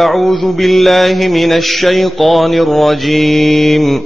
أعوذ بالله من الشيطان الرجيم.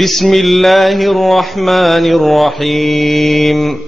بسم الله الرحمن الرحيم.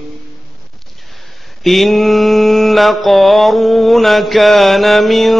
إن قارون كان من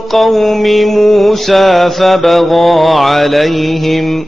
قوم موسى فبغى عليهم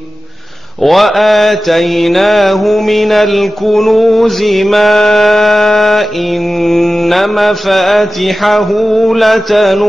وآتيناه من الكنوز ما إن مفاتحه لتنوء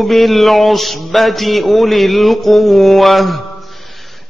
بالعصبة أولي القوة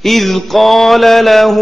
إذ قال له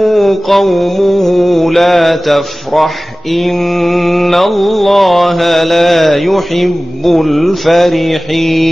قومه لا تفرح إن الله لا يحب الفرحين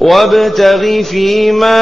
وابتغ فيما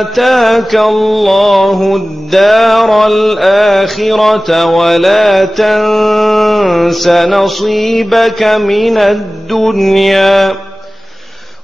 آتاك الله الدار الآخرة ولا تنس نصيبك من الدنيا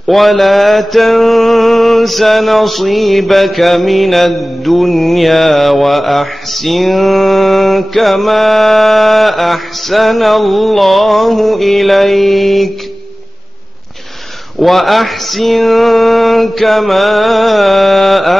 ولا تنس نصيبك من الدنيا وأحسن كما أحسن الله إليك وأحسن كما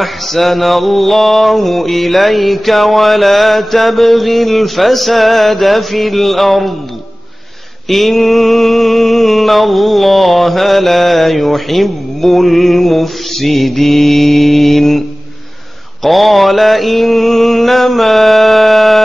أحسن الله إليك ولا تبغ الفساد في الأرض. إن الله لا يحب المفسدين. قال إنما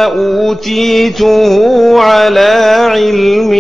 أوتيته على علم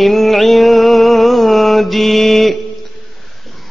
عندي.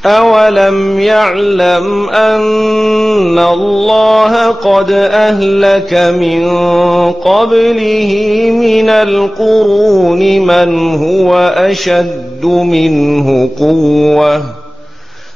أولم يعلم أن الله قد أهلك من قبله من القرون من هو أشد منه قوة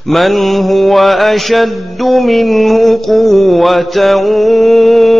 من هو أشد منه قوة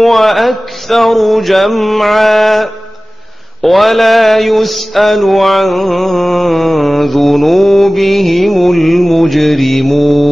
وأكثر جمعاً ولا يسأل عن ذنوبهم المجرمون.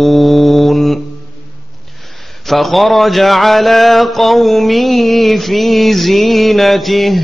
فخرج على قومه في زينته.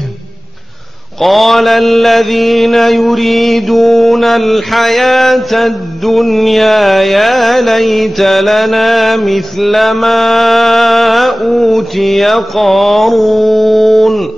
قال الذين يريدون الحياة الدنيا يا ليت لنا مثل ما أوتي قارون.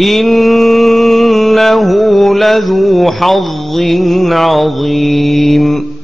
إنه لذو حظ عظيم.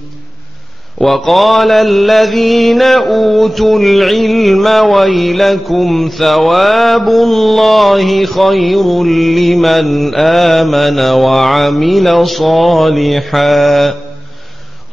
وقال الذين أوتوا العلم ويلكم ثواب الله خير لمن آمن وعمل صالحا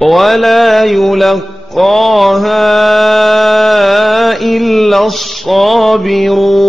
ولا يلقاها إلا الصابرون.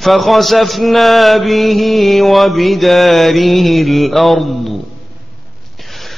فخسفنا به وبداره الأرض.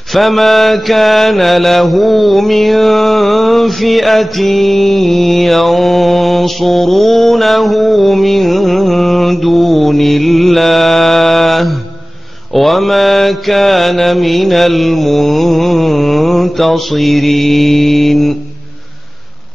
فما كان له من فئة ينصرونه من دون الله. وما كان من المنتصرين.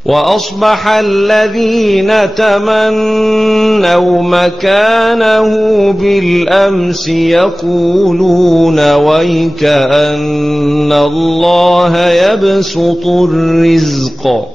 وأصبح الذين تمنوا مكانه بالأمس يقولون ويك أن الله يبسط الرزق.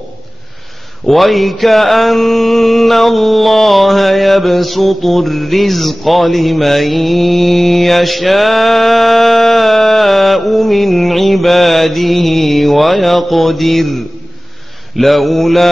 ويك أن الله يبسط الرزق لمن يشاء من عباده ويقدر. لولا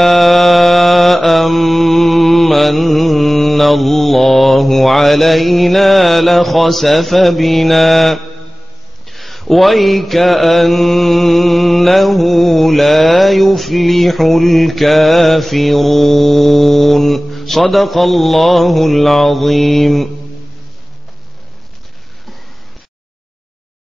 أمن الله علينا لخسف بنا. ويكأنه لا يفلح الكافرون. صدق الله العظيم.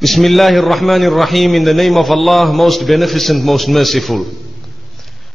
Bismillahir Rahmanir Rahim in the name of Allah, most beneficent, most merciful.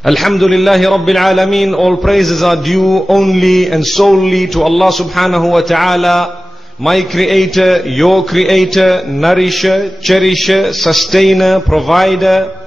Alhamdulillahi Rabbil Alameen, all praises are due only and solely to Allah subhanahu wa ta'ala, my creator, your creator, nourisher, cherisher, sustainer, provider,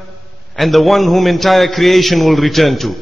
and the one whom entire creation will return to.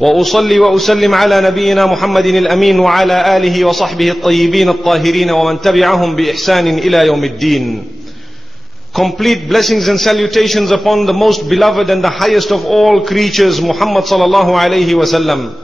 واصلي واسلم على نبينا محمد الامين وعلى اله وصحبه الطيبين الطاهرين ومن تبعهم باحسان إلى يوم الدين complete blessings and salutations upon the most beloved and the highest of all creatures Muhammad sallallahu alayhi wasallam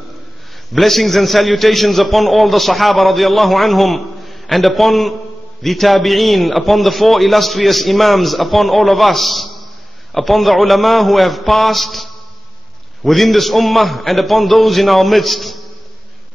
blessings and salutations upon all the sahaba radiallahu anhum and upon the tabi'een upon the four illustrious imams upon all of us upon the ulama who have passed within this ummah and upon those in our midst.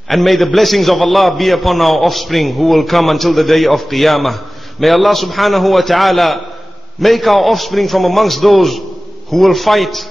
And may the blessings of Allah be upon our offspring who will come until the day of Qiyamah. May Allah subhanahu wa ta'ala make our offspring from amongst those who will fight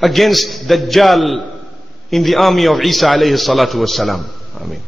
against Dajjal in the army of Isa alayhi salatu wasalam. Ameen.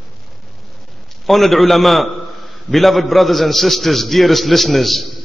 Honored ulama, beloved brothers and sisters, dearest listeners,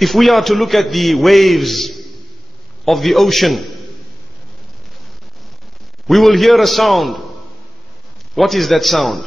if we are to look at the waves of the ocean, we will hear a sound. What is that sound?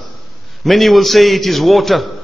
Many will say it is water.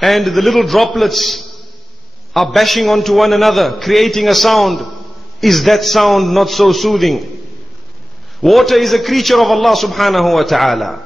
And the little droplets are bashing onto one another, creating a sound. Is that sound not so soothing? Water is a creature of Allah subhanahu wa ta'ala.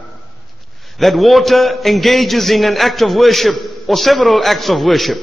That water engages in an act of worship or several acts of worship.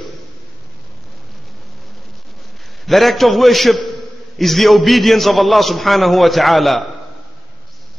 That act of worship is the obedience of Allah subhanahu wa ta'ala.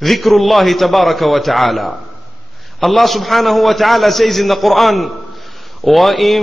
Dhikrullah tabaraka wa ta'ala. Allah subhanahu wa ta'ala says in the Quran, وَإِن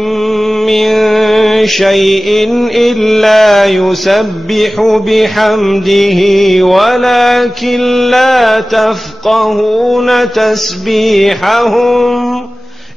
مِّن شَيْءٍ إِلَّا يُسَبِّحُ بِحَمْدِهِ وَلَكِن لَّا تَفْقَهُونَ تَسْبِيحَهُمْ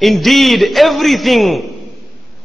Indeed, everything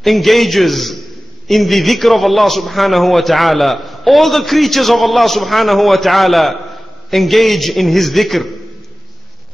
engages in the dhikr of Allah subhanahu wa ta'ala. All the creatures of Allah subhanahu wa ta'ala engage in His dhikr.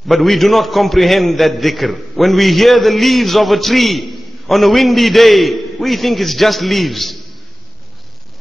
But we do not comprehend that dhikr. When we hear the leaves of a tree on a windy day, we think it's just leaves.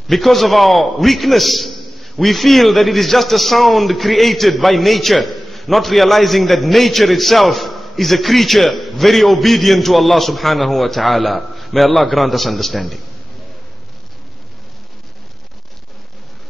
Because of our weakness, we feel that it is just a sound created by nature, not realizing that nature itself is a creature very obedient to Allah subhanahu wa ta'ala. May Allah grant us understanding.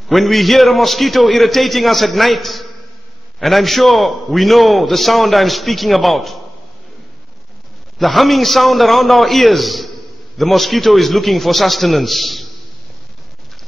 When we hear a mosquito irritating us at night, and I'm sure we know the sound I'm speaking about, the humming sound around our ears, the mosquito is looking for sustenance.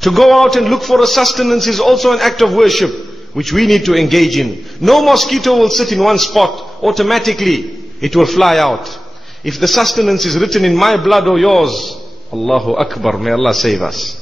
To go out and look for a sustenance is also an act of worship, which we need to engage in. No mosquito will sit in one spot, automatically it will fly out. If the sustenance is written in my blood or yours, Allahu Akbar, may Allah save us.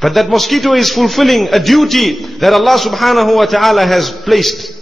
But that mosquito is fulfilling a duty that Allah subhanahu wa ta'ala has placed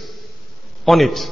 on it.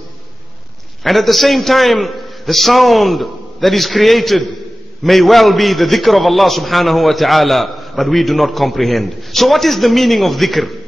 And at the same time, the sound that is created may well be the dhikr of Allah subhanahu wa ta'ala, but we do not comprehend. So what is the meaning of dhikr?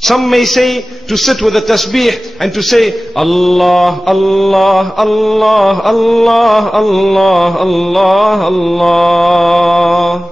Some may say to sit with a tasbih and to say Allah, Allah, Allah, Allah, Allah, Allah, Allah.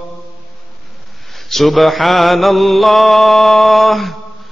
Subhanallah,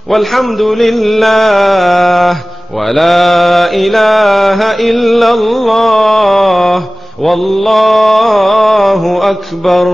walhamdulillah. ولا إله إلا الله والله أكبر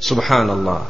سبحان الله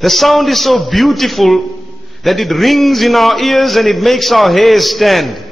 The sound is so beautiful that it rings in our ears and it makes our hairs stand.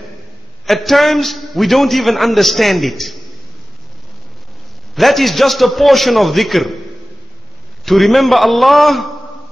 At times we don't even understand it. That is just a portion of dhikr. To remember Allah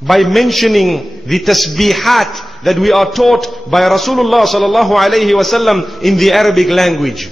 by mentioning the tasbihat that we are taught by Rasulullah sallallahu alayhi wasallam in the Arabic language.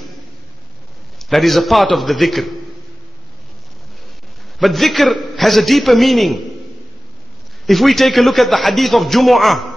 That is a part of the dhikr. But dhikr has a deeper meaning. If we take a look at the hadith of Jumu'ah,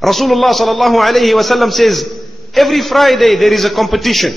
Rasulullah sallallahu alayhi wasallam says, every Friday there is a competition.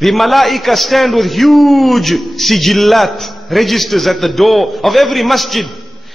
The malaika stand with huge sijillat, registers at the door of every masjid.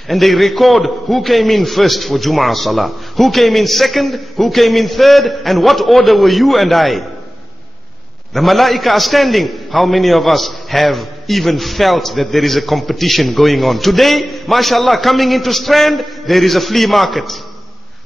And they record who came in first for Jum'ah Salah. Who came in second, who came in third, and what order were you and I? The malaika are standing. How many of us have even felt that there is a competition going on? Today, mashallah, coming into Strand, there is a flea market.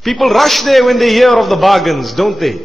People rush there when they hear of the bargains, don't they?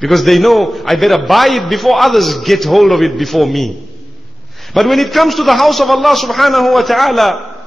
Because they know I better buy it before others get hold of it before me. But when it comes to the house of Allah subhanahu wa ta'ala,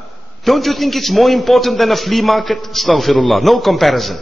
don't you think it's more important than a flea market? Astaghfirullah. No comparison.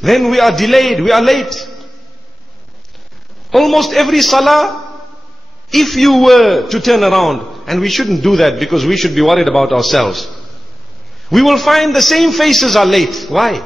Then we are delayed, we are late. Almost every salah, if you were to turn around, and we shouldn't do that because we should be worried about ourselves. We will find the same faces are late. Why?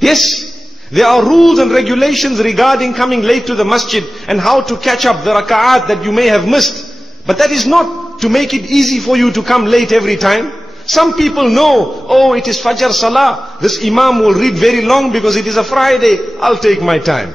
Yes, there are rules and regulations regarding coming late to the masjid and how to catch up the raka'at that you may have missed. But that is not to make it easy for you to come late every time. Some people know, oh, it is Fajr Salah. This Imam will read very long because it is a Friday. I'll take my time.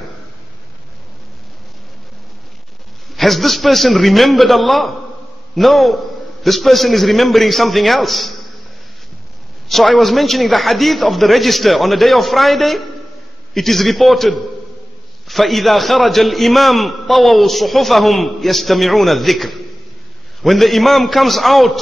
Has this person remembered Allah? No. This person is remembering something else. So I was mentioning the hadith of the register on the day of Friday. It is reported, فَإِذَا خَرَجَ الْإِمَامِ طَوَوْا صُحُفَهُمْ يَسْتَمِعُونَ الذِّكْرِ when the Imam comes out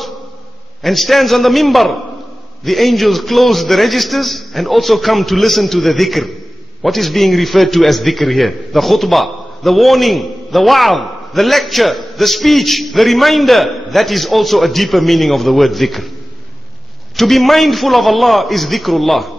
and stands on the mimbar, the angels close the registers and also come to listen to the dhikr. What is being referred to as dhikr here? The khutbah, the warning, the wa'az, the lecture, the speech, the reminder. That is also a deeper meaning of the word dhikr. To be mindful of Allah is dhikrullah.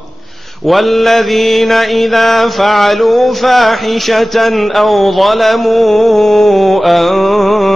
والذين إذا فعلوا فاحشة أو ظلموا أن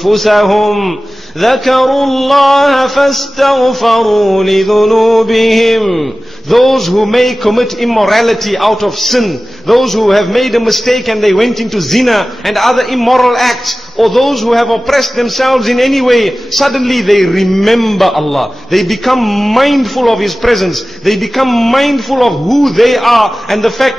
أنفسهم ذكروا الله فاستغفروا لذنوبهم those who may commit immorality out of sin, those who have made a mistake and they went into zina and other immoral acts, or those who have oppressed themselves in any way, suddenly they remember Allah. They become mindful of His presence. They become mindful of who they are and the fact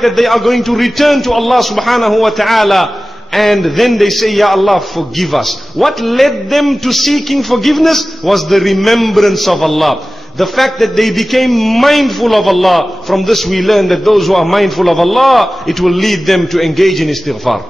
that they are going to return to Allah subhanahu wa ta'ala. And then they say, Ya Allah, forgive us. What led them to seeking forgiveness was the remembrance of Allah. The fact that they became mindful of Allah, from this we learn that those who are mindful of Allah, it will lead them to engage in istighfar.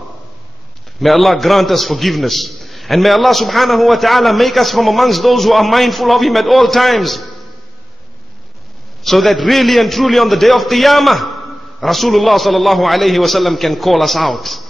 May Allah grant us forgiveness. And may Allah subhanahu wa ta'ala make us from amongst those who are mindful of Him at all times. So that really and truly on the day of Qiyamah, Rasulullah sallallahu alayhi wa can call us out.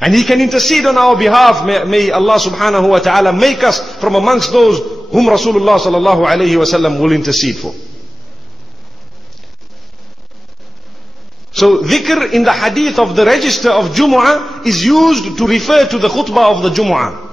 And He can intercede on our behalf. May, may Allah subhanahu wa ta'ala make us from amongst those whom Rasulullah sallallahu alayhi wa sallam will intercede for. So dhikr in the hadith of the register of Jumu'ah is used to refer to the khutbah of the Jumu'ah.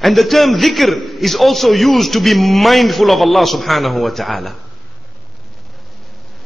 And the term dhikr is also used to be mindful of Allah subhanahu wa ta'ala.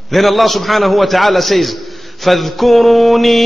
Then Allah subhanahu wa ta'ala says, فَاذْكُرُونِي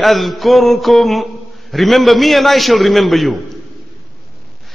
أَذْكُرْكُمْ Remember me and I shall remember you.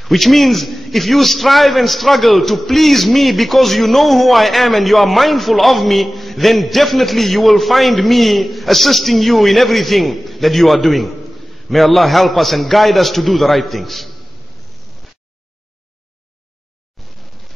Which means, if you strive and struggle to please me because you know who I am and you are mindful of me, then definitely you will find me assisting you in everything that you are doing. May Allah help us and guide us to do the right things.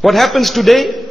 What happens today?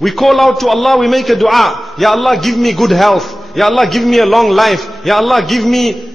We call out to Allah, we make a dua. Ya Allah, give me good health. Ya Allah, give me a long life. Ya Allah, give me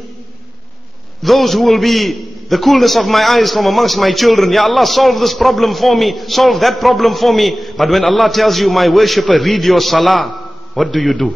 those who will be the coolness of my eyes from amongst my children. Ya Allah, solve this problem for me. Solve that problem for me. But when Allah tells you, my worshipper, read your salah, what do you do?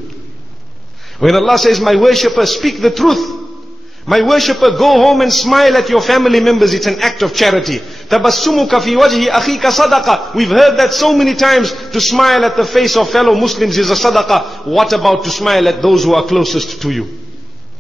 When Allah says, my worshipper, speak the truth. My worshipper, go home and smile at your family members. It's an act of charity. تَبَسُّمُكَ فِي وَجْهِ أَخِيكَ صَدَقَةً We've heard that so many times. To smile at the face of fellow Muslims is a sadaqah. What about to smile at those who are closest to you?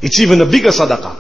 It's even a bigger sadaqah.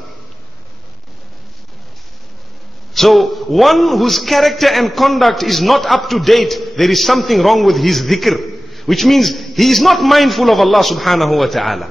So, one whose character and conduct is not up to date, there is something wrong with his dhikr. Which means, he is not mindful of Allah subhanahu wa ta'ala.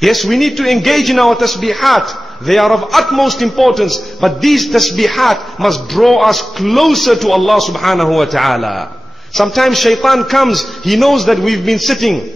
Yes, we need to engage in our tasbihat. They are of utmost importance. But these tasbihat must draw us closer to Allah subhanahu wa ta'ala. Sometimes shaitan comes, he knows that we've been sitting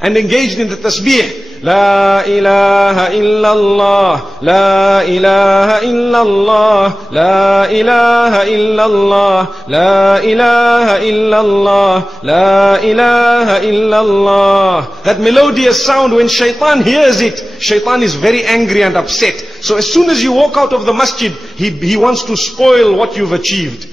and engaged in the tasbih. لا إله إلا الله لا إله إلا الله لا إله إلا الله لا إله إلا الله لا إله إلا الله That melodious sound when shaitan hears it shaitan is very angry and upset so as soon as you walk out of the masjid he, he wants to spoil what you've achieved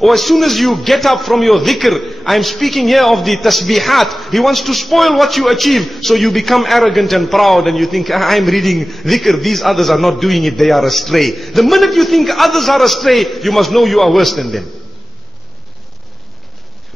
or as soon as you get up from your dhikr I'm speaking here of the tasbihat. He wants to spoil what you achieve. So you become arrogant and proud and you think, "Ah, I'm reading dhikr. These others are not doing it. They are astray. The minute you think others are astray, you must know you are worse than them.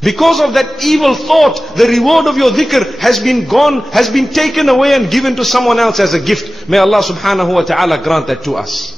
Because of that evil thought, the reward of your dhikr has been gone, has been taken away and given to someone else as a gift. May Allah subhanahu wa ta'ala grant that to us.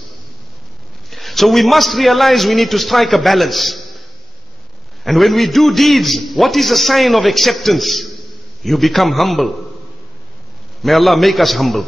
So we must realize we need to strike a balance. And when we do deeds, what is a sign of acceptance? You become humble. May Allah make us humble.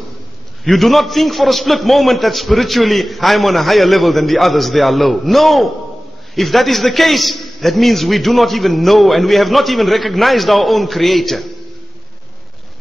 You do not think for a split moment that spiritually I am on a higher level than the others, they are low. No! If that is the case, that means we do not even know and we have not even recognized our own creator.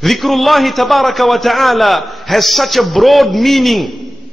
Dhikrullah tabaraka wa ta'ala has such a broad meaning.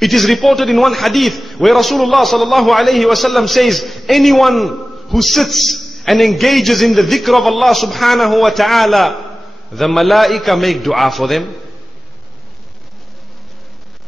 It is reported in one hadith where Rasulullah sallallahu alayhi wasallam says, anyone who sits and engages in the dhikr of Allah subhanahu wa ta'ala, the malaika make dua for them.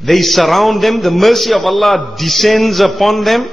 They surround them, the mercy of Allah descends upon them,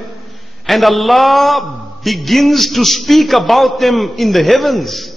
and Allah begins to speak about them in the heavens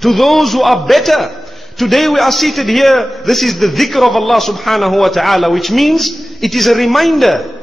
to those who are better. Today we are seated here, this is the dhikr of Allah subhanahu wa ta'ala, which means it is a reminder.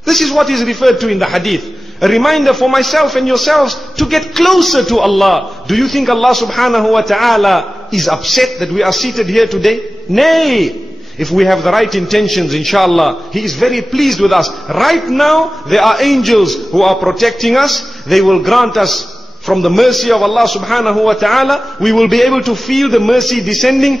This is what is referred to in the hadith. A reminder for myself and yourselves to get closer to Allah. Do you think Allah subhanahu wa ta'ala is upset that we are seated here today? Nay! If we have the right intentions, inshallah, He is very pleased with us. Right now, there are angels who are protecting us. They will grant us from the mercy of Allah subhanahu wa ta'ala. We will be able to feel the mercy descending.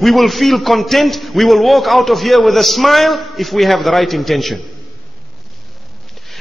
We will feel content. We will walk out of here with a smile if we have the right intention.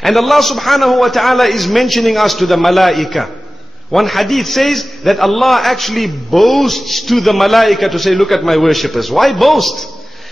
And Allah subhanahu wa ta'ala is mentioning us to the malaika. One hadith says that Allah actually boasts to the malaika to say, look at my worshippers. Why boast?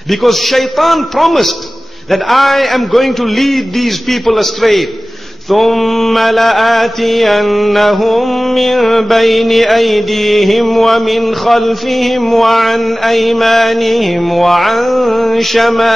Because shaitan promised that I am going to lead these people astray. ثم لآتينهم من بين أيديهم ومن خلفهم وعن أيمانهم وعن شمائلهم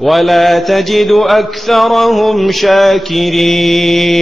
ولا تجد أكثرهم شاكرين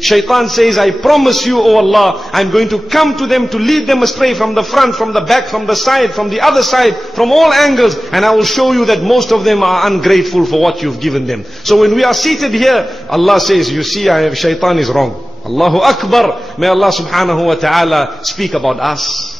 Shaitan says, I promise you, O Allah, I'm going to come to them to lead them astray from the front, from the back, from the side, from the other side, from all angles, and I will show you that most of them are ungrateful for what you've given them. So when we are seated here, Allah says, you see, I have, Shaitan is wrong. Allahu Akbar. May Allah subhanahu wa ta'ala speak about us.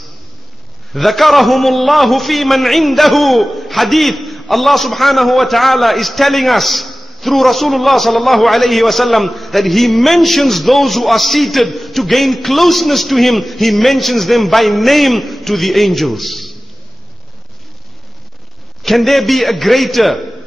ذكرهم الله في من عنده hadith Allah subhanahu wa ta'ala is telling us through Rasulullah sallallahu alayhi wasallam that he mentions those who are seated to gain closeness to him. He mentions them by name to the angels. Can there be a greater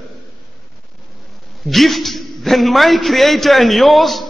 gift than my creator and yours?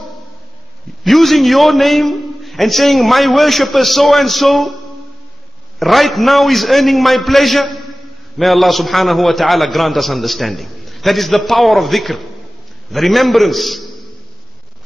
Using your name and saying my worshipper so and so right now is earning my pleasure. May Allah subhanahu wa ta'ala grant us understanding. That is the power of dhikr. The remembrance.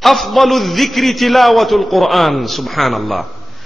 أفضل الذكر تلاوة القرآن سبحان الله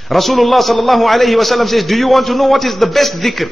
Rasulullah sallallahu alayhi wasallam says, do you want to know what is the best dhikr?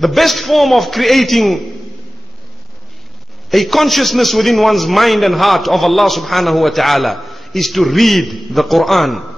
The best form of creating a consciousness within one's mind and heart of Allah subhanahu wa ta'ala is to read the Quran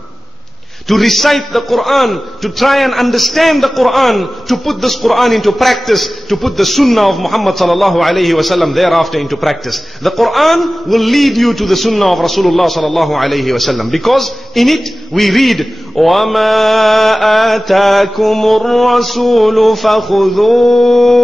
to recite the Quran, to try and understand the Quran, to put this Quran into practice, to put the Sunnah of Muhammad sallallahu alayhi wasallam thereafter into practice. The Quran will lead you to the Sunnah of Rasulullah sallallahu alayhi wasallam because in it we read وما آتاكم الرسول فخذوه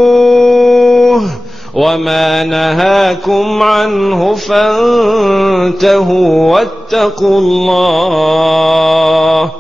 وما نهاكم عنه فانتهوا واتقوا الله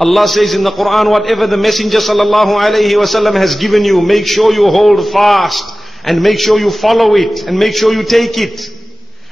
Allah says in the Quran, whatever the Messenger sallallahu alayhi wasallam has given you, make sure you hold fast and make sure you follow it and make sure you take it.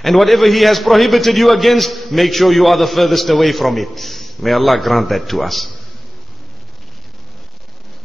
And whatever he has prohibited you against, make sure you are the furthest away from it. May Allah grant that to us.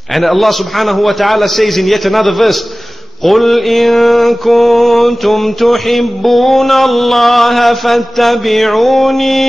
And Allah subhanahu wa ta'ala says in yet another verse, قل إن كنتم تحبون الله فاتبعوني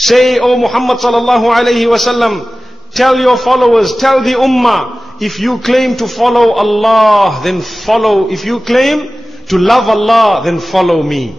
Say, O Muhammad sallallahu alayhi wasallam, tell your followers, tell the ummah, if you claim to follow Allah, then follow. If you claim to love Allah, then follow me.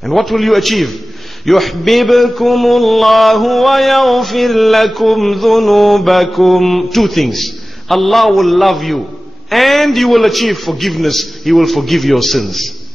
And what will you achieve? يحببكم الله ويغفر لكم ذنوبكم Two things. Allah will love you and you will achieve forgiveness. He will forgive your sins.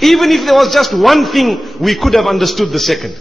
Even if there was just one thing, we could have understood the second.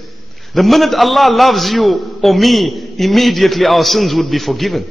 The minute Allah loves you or me, immediately our sins would be forgiven.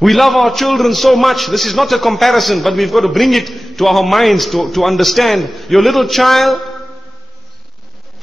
We love our children so much. This is not a comparison, but we've got to bring it to our minds to, to understand. Your little child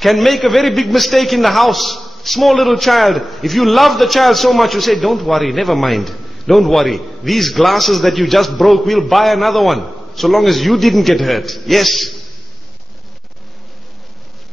can make a very big mistake in the house. Small little child. If you love the child so much, you say, don't worry, never mind. Don't worry. These glasses that you just broke, we'll buy another one. So long as you didn't get hurt. Yes.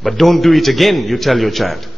But don't do it again, you tell your child.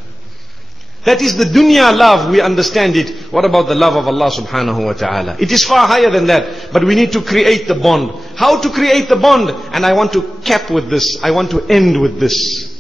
That is the dunya love, we understand it. What about the love of Allah subhanahu wa ta'ala? It is far higher than that, but we need to create the bond. How to create the bond? And I want to cap with this. I want to end with this.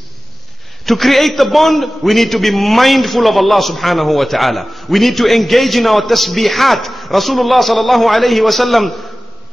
To create the bond, we need to be mindful of Allah subhanahu wa ta'ala. We need to engage in our tasbihat. Rasulullah sallallahu alayhi wa sallam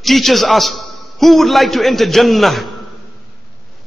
teaches us who would like to enter Jannah.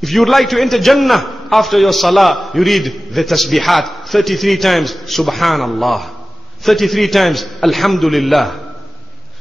If you would like to enter Jannah after your salah, you read the tasbihat 33 times, Subhanallah. 33 times, Alhamdulillah.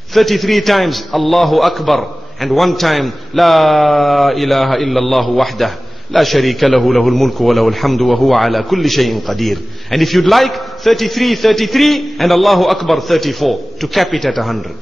33 times, Allahu Akbar. And one time, La ilaha illallah wahdah. لا شريك له له الملك وله الحمد وهو على كل شيء قدير and if you'd like 33 33 and Allahu Akbar 34 to cap it at 100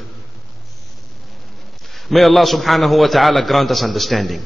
may Allah subhanahu wa ta'ala grant us understanding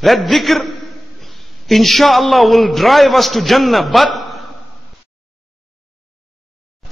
that dhikr inshallah will drive us to Jannah but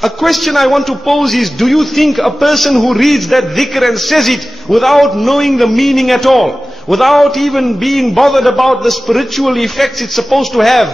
a question I want to pose is, do you think a person who reads that dhikr and says it without knowing the meaning at all, without even being bothered about the spiritual effects it's supposed to have,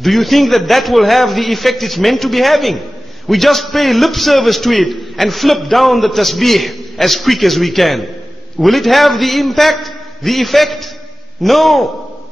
do you think that that will have the effect it's meant to be having? We just pay lip service to it and flip down the tasbih as quick as we can. Will it have the impact, the effect? No.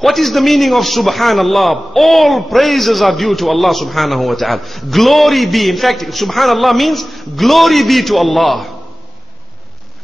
What is the meaning of subhanallah? All praises are due to Allah subhanahu wa ta'ala. Glory be. In fact, subhanallah means glory be to Allah.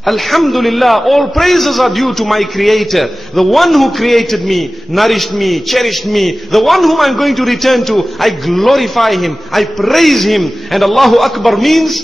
Alhamdulillah, all praises are due to my creator. The one who created me, nourished me, cherished me. The one whom I'm going to return to. I glorify him. I praise him. And Allahu Akbar means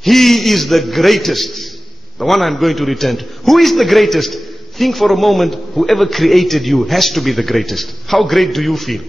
he is the greatest. The one I'm going to return to. Who is the greatest? Think for a moment, whoever created you has to be the greatest. How great do you feel?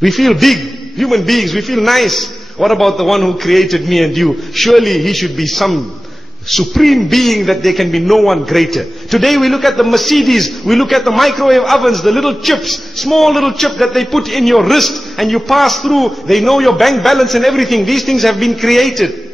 We feel big, human beings, we feel nice. What about the one who created me and you? Surely he should be some supreme being that there can be no one greater. Today we look at the Mercedes, we look at the microwave ovens, the little chips, small little chip that they put in your wrist and you pass through, they know your bank balance and everything. These things have been created.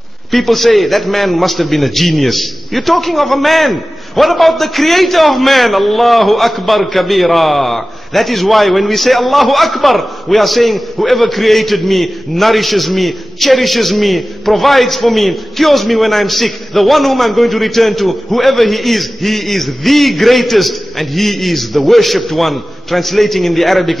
People say that man must have been a genius. You're talking of a man. What about the creator of man? Allahu Akbar Kabira. That is why when we say Allahu Akbar, we are saying whoever created me, nourishes me, cherishes me, provides for me, cures me when I'm sick, the one whom I'm going to return to, whoever he is, he is the greatest and he is the worshipped one. Translating in the Arabic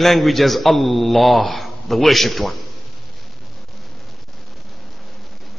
language as Allah, the worshipped one.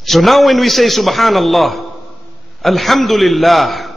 So now when we say Subhanallah, Alhamdulillah,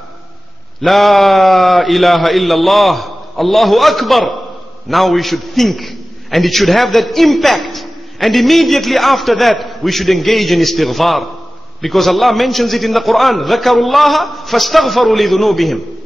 La ilaha illallah, Allahu Akbar, now we should think and it should have that impact. And immediately after that, we should engage in istighfar. Because Allah mentions it in the Quran, ذَكَرُوا اللَّهَ فَاسْتَغْفَرُوا لِذُنُوبِهِمْ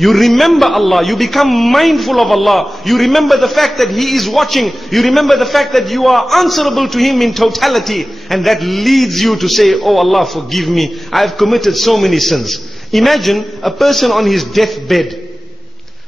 you remember Allah, you become mindful of Allah, you remember the fact that He is watching, you remember the fact that you are answerable to Him in totality, and that leads you to say, Oh Allah, forgive me, I have committed so many sins. Imagine a person on his deathbed.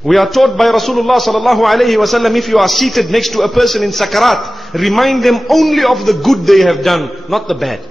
We are taught by Rasulullah sallallahu alayhi wasallam, if you are seated next to a person in sakarat, remind them only of the good they have done, not the bad.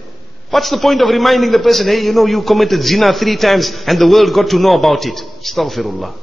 What's the point of reminding the person, hey, you know, you committed zina three times and the world got to know about it. Astaghfirullah.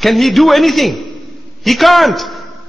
Can he do anything? He can't.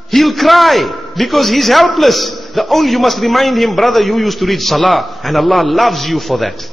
He'll cry because he's helpless. The only, you must remind him, brother, you used to read salah and Allah loves you for that.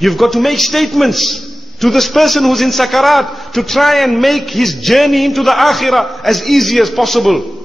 You've got to make statements to this person who's in sakarat to try and make his journey into the akhirah as easy as possible.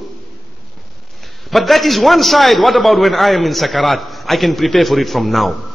But that is one side. What about when I am in sakarat? I can prepare for it from now.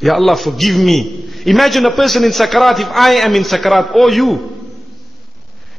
Ya Allah, forgive me. Imagine a person in sakarat if I am in sakarat or you.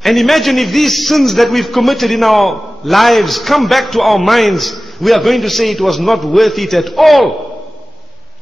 And imagine if these sins that we've committed in our lives come back to our minds, we are going to say it was not worth it at all.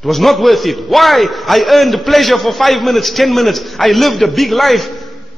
It was not worth it. Why? I earned pleasure for five minutes, ten minutes. I lived a big life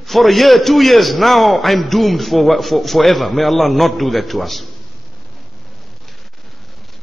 for a year, two years. Now I'm doomed for, for forever. May Allah not do that to us.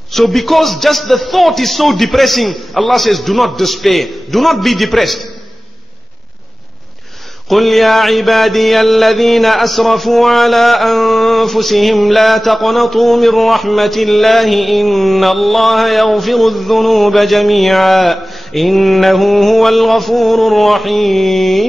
So because just the thought is so depressing, Allah says, do not despair. Do not be depressed. قل يا عبادي الذين أسرفوا على أنفسهم لا تقنطوا من رحمة الله إن الله يغفر الذنوب جميعا إنه هو الغفور الرحيم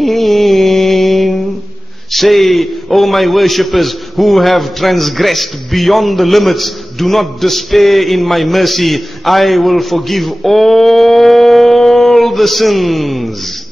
Say, O my worshippers who have transgressed beyond the limits, do not despair in my mercy. I will forgive all the sins.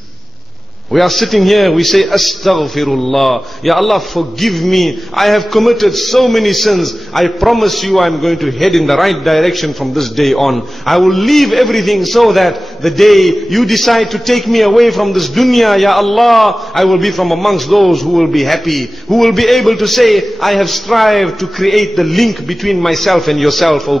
We are sitting here, we say, Astaghfirullah. Ya Allah, forgive me. I have committed so many sins. I promise you I'm going to head in the right direction from this day on. I will leave everything so that the day you decide to take me away from this dunya, Ya Allah, I will be from amongst those who will be happy, who will be able to say, I have strived to create the link between myself and yourself, O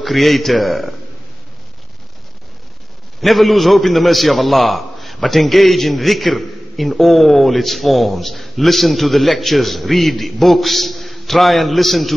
Creator. Never lose hope in the mercy of Allah, but engage in dhikr, in all its forms. Listen to the lectures, read books, try and listen to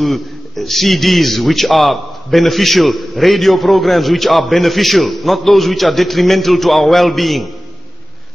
uh, CDs which are beneficial, radio programs which are beneficial, not those which are detrimental to our well-being.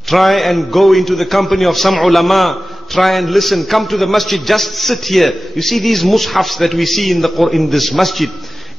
Try and go into the company of some ulama, try and listen, come to the masjid, just sit here. You see these mushafs that we see in, the, in this masjid,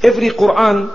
every Quran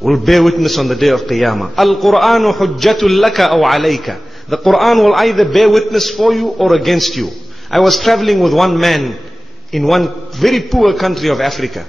will bear witness on the day of Qiyamah. Al-Quranu hujjatul laka aw alayka. The Quran will either bear witness for you or against you. I was traveling with one man in one very poor country of Africa.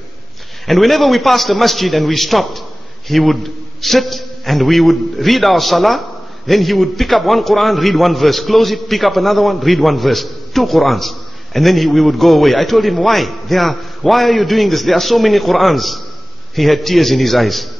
And whenever we passed a masjid and we stopped, he would sit and we would read our salah. Then he would pick up one Quran, read one verse, close it, pick up another one, read one verse. Two Qurans. And then he, we would go away. I told him, why? There are, why are you doing this? There are so many Qurans. He had tears in his eyes.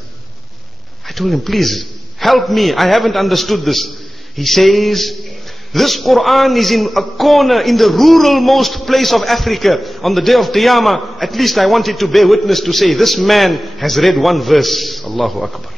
I told him, please, help me. I haven't understood this. He says, this Quran is in a corner in the rural most place of Africa. On the day of Qiyamah, at least I wanted to bear witness to say, this man has read one verse. Allahu Akbar.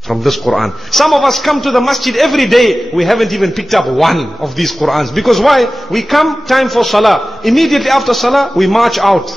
From this Quran. Some of us come to the masjid every day. We haven't even picked up one of these Qurans. Because why? We come, time for Salah. Immediately after Salah, we march out.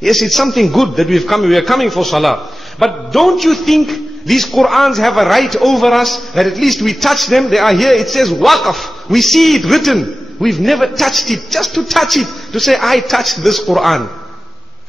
Yes, it's something good that we've come, we are coming for Salah. But don't you think these Qurans have a right over us that at least we touch them. They are here. It says waqaf. We see it written. We've never touched it. Just to touch it. To say, I touched this Quran.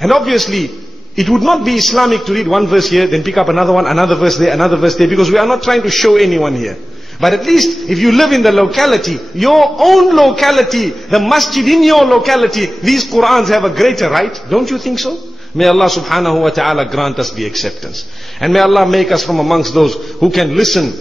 And obviously, it would not be Islamic to read one verse here, then pick up another one, another verse there, another verse there, because we are not trying to show anyone here. But at least if you live in the locality, your own locality, the masjid in your locality, these Qurans have a greater right. Don't you think so? May Allah subhanahu wa ta'ala grant us the acceptance. And may Allah make us from amongst those who can listen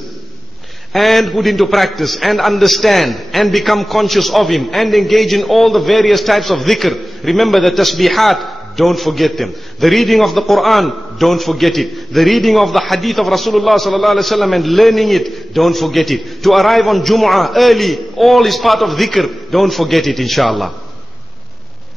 and put into practice and understand and become conscious of Him and engage in all the various types of dhikr. Remember the tasbihat, don't forget them. The reading of the Quran, don't forget it. The reading of the hadith of Rasulullah sallallahu and learning it, don't forget it. To arrive on Jumu'ah early, all is part of dhikr, don't forget it inshallah.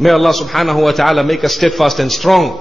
May Allah subhanahu wa ta'ala make us steadfast and strong.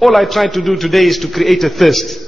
All I try to do today is to create a thirst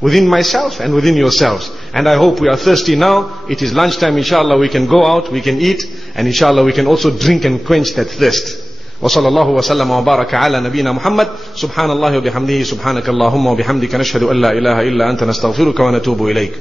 within myself and within yourselves. And I hope we are thirsty now. It is lunchtime, inshallah, we can go out, we can eat, and inshallah we can also drink and quench that thirst. وصلى الله وسلم وبارك على نبينا محمد سبحان الله وبحمده سبحانك اللهم وبحمدك نشهد أن لا إله إلا أنت نستغفرك ونتوب إليك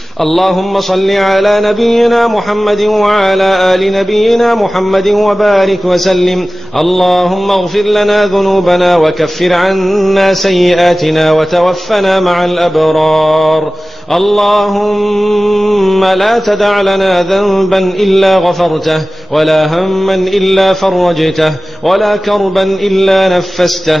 اللهم صل على نبينا محمد وعلى آل نبينا محمد وبارك وسلم. اللهم اغفر لنا ذنوبنا وكفر عنا سيئاتنا وتوفنا مع الأبرار. اللهم لا تدع لنا ذنبا إلا غفرته ولا هما إلا فرجته ولا كربا إلا نفسته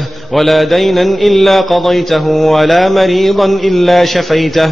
ولا دينا إلا قضيته ولا مريضا إلا شفيته.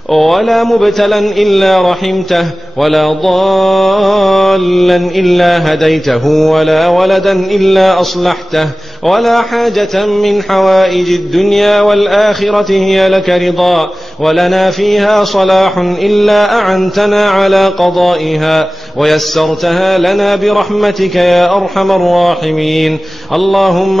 ولا مبتلا إلا رحمته ولا ضالا إلا هديته ولا ولدا إلا أصلحته. ولا حاجة من حوائج الدنيا والآخرة هي لك رضا ولنا فيها صلاح إلا أعنتنا على قضائها ويسرتها لنا برحمتك يا أرحم الراحمين. اللهم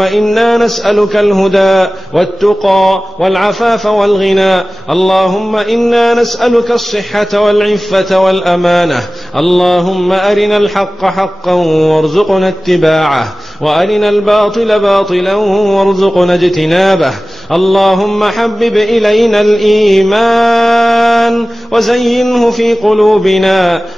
إنا نسألك الهدى والتقى والعفاف والغنى اللهم إنا نسألك الصحة والعفة والأمانة اللهم أرنا الحق حقا وارزقنا اتباعه. وأرنا الباطل باطلا وارزقنا اجتنابه. اللهم حبب إلينا الإيمان وزينه في قلوبنا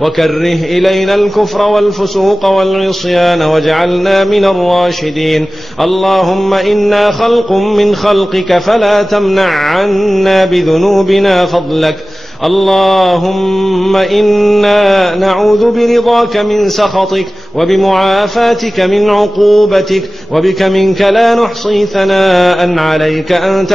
وكره إلينا الكفر والفسوق والعصيان واجعلنا من الراشدين. اللهم إنا خلق من خلقك فلا تمنع عنا بذنوبنا فضلك. اللهم إنا نعوذ برضاك من سخطك وبمعافاتك من عقوبتك وبك منك لا نحصي ثناء عليك أنت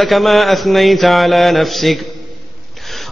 كما أثنيت على نفسك.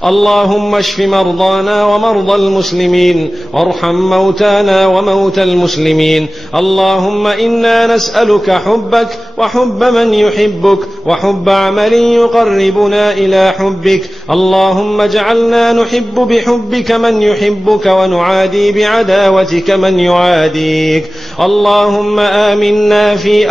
اللهم اشف مرضانا ومرضى المسلمين وارحم موتانا وموتى المسلمين. اللهم إنا نسألك حبك وحب من يحبك وحب عمل يقربنا إلى حبك. اللهم اجعلنا نحب بحبك من يحبك ونعادي بعداوتك من يعاديك. اللهم آمنا في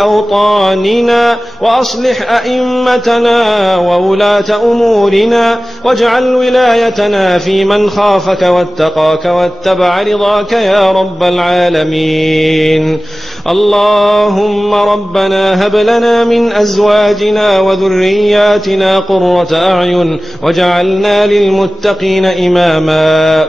أوطاننا وأصلح أئمتنا وولاة أمورنا واجعل ولايتنا في من خافك واتقاك واتبع رضاك يا رب العالمين. اللهم ربنا هب لنا من أزواجنا وذرياتنا قرة أعين واجعلنا للمتقين إماما.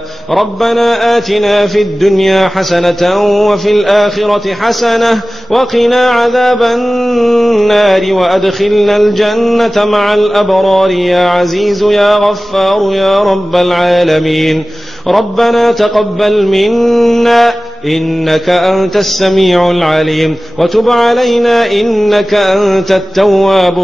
ربنا آتنا في الدنيا حسنة وفي الآخرة حسنة وقنا عذاب النار وأدخلنا الجنة مع الأبرار. يا عزيز يا غفار يا رب العالمين. ربنا تقبل منا إنك أنت السميع العليم. وتب علينا إنك أنت التواب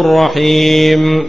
الرحيم.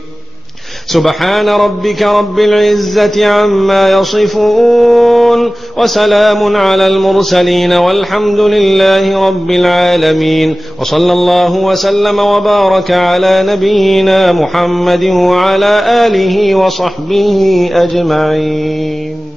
سبحان ربك رب العزة عما يصفون وسلام على المرسلين والحمد لله رب العالمين. وصلى الله وسلم وبارك على نبينا محمد وعلى آله وصحبه أجمعين.